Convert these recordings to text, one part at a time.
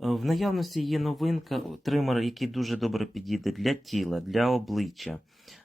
В наявності є новинка, тример, який дуже добре підійде для тіла, для обличчя,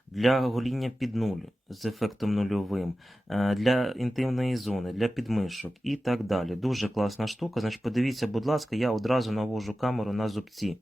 для гоління під нуль з ефектом нульовим, е, для інтимної зони, для підмишок і так далі. Дуже класна штука. Значить, подивіться, будь ласка, я одразу навожу камеру на зубці.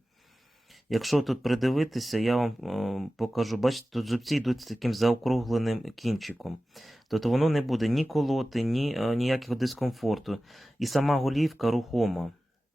Якщо тут придивитися, я вам е, покажу. Бачите, тут зубці йдуть з таким заокругленим кінчиком. Тобто воно не буде ні колоти, ні е, ніякого дискомфорту. І сама голівка рухома.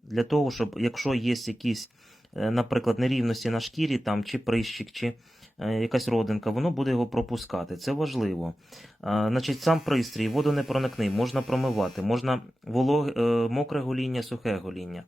Для того, щоб, якщо є якісь, е, наприклад, нерівності на шкірі, там, чи прищик, чи е, якась родинка, воно буде його пропускати. Це важливо. А, значить, сам пристрій, водонепроникний, можна промивати, можна волог... е, мокре гоління, сухе гоління.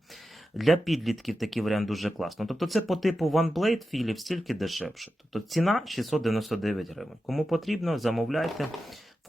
Для підлітків такий варіант дуже класно. Тобто це по типу OneBlade Philips, тільки дешевше. Тобто ціна 699 гривень. Кому потрібно, замовляйте.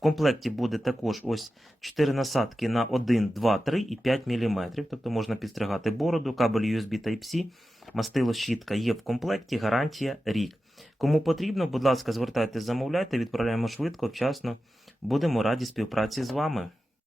Комплекті буде також ось 4 насадки на 1, 2, 3 і 5 мм. Тобто можна підстригати бороду, кабель USB Type-C, мастило щітка є в комплекті, гарантія рік. Кому потрібно, будь ласка, звертайтеся, замовляйте, відправляємо швидко, вчасно. Будемо раді співпраці з вами.